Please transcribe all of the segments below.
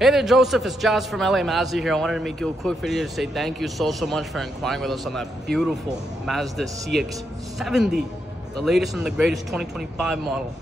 Hey there, Joseph. It's Jas from LA Mazda here. I wanted to make you a quick video to say thank you so, so much for inquiring with us on that beautiful Mazda CX-70, the latest and the greatest 2025 model,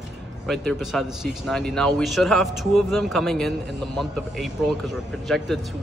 right there beside the CX-90. Now, we should have two of them coming in in the month of April because we're projected to,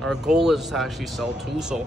our goal is to actually sell two, so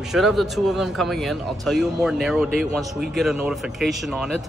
we should have the two of them coming in. I'll tell you a more narrow date once we get a notification on it.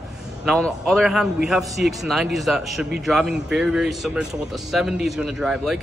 Now, on the other hand, we have CX-90s that should be driving very, very similar to what the 70 is going to drive like.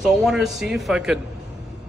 So I wanted to see if I could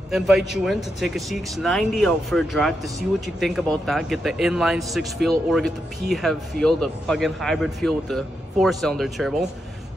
invite you in to take a CX-90 out for a drive to see what you think about that. Get the inline six feel or get the PHEV feel, the plug-in hybrid feel with the four-cylinder turbo.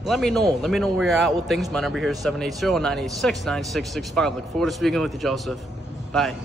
Let me know. Let me know where you're at with things. My number here is 780-986-9665. Look forward to speaking with you, Joseph. Bye.